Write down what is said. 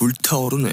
불타오르네.